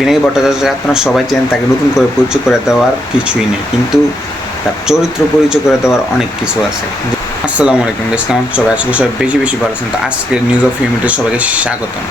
পিনাকি ভট্টাচার্য আপনারা সবাই চেনেন তাকে নতুন করে পরিচয় করে দেওয়ার কিছুই নেই। কিন্তু তার চরিত্র পরিচয় করে দেওয়ার অনেক কিছু আছে। আসসালামু আলাইকুম ইসলাম সবাই? আজকে সবাই বেশি বেশি ভালো আছেন। তো আজকে নিউজ অফ ইউনিটের সবাইকে স্বাগতম।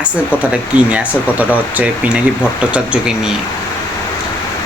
আজকের কথাটা কী নিয়ে? আজকের কথাটা হচ্ছে পিনাকি ভট্টাচার্যকে নিয়ে।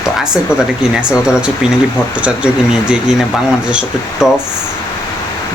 তো আজকের কথাটা কী নিয়ে? আজকের কথাটা হচ্ছে পিনাকি ভট্টাচার্যকে নিয়ে, যে কিনা বাংলাদেশের সবচেয়ে টপ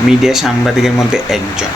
মিডিয়া সাংবাদিকের মধ্যে একজন।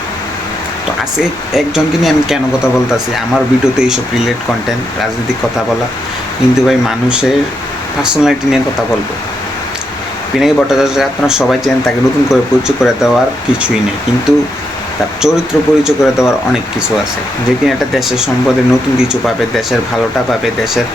তো আজকে একজনকে নিয়ে আমি কেন কথা বলতেছি? আমার ভিডিওতে এইসব রিলেট কন্টেন্ট রাজনৈতিক কথা বলা। কিন্তু ভাই, মানুষের পার্সোনালিটি নিয়ে কথা বলব। পিনাকি ভট্টাচার্য আপনারা সবাই চেনেন, তাকে নতুন করে পরিচয় করে দেওয়ার কিছুই নেই। কিন্তু তার চরিত্র পরিচয় করে দেওয়ার অনেক কিছু আছে। যে কিনা একটা দেশের সম্পদে নতুন কিছু পাবে, দেশের ভালোটা পাবে, দেশের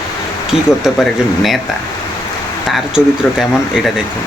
কি করতে পারে একজন নেতা, তার চরিত্র কেমন, এটা দেখুন।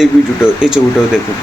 এই ভিডিওটাও এই ছবিটাও দেখুন।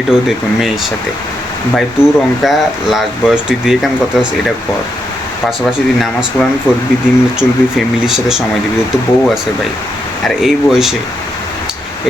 এটাও দেখুন মেয়ের সাথে। ভাই তোর অঙ্কা লাস্ট বয়সটি দিয়ে কেন কথা এটা কর। পাশাপাশি তুই নামাজ কোরআন করবি দিন চলবি, ফ্যামিলির সাথে সময় দিবি, তোর তো বউ আছে ভাই। আর এই বয়সে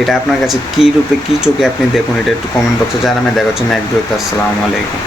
এটা আপনার কাছে কী রূপে, কী চোখে আপনি দেখুন, এটা একটু কমেন্ট বক্সে জানামে দেখাচ্ছেন একদম আসসালামু আলাইকুম।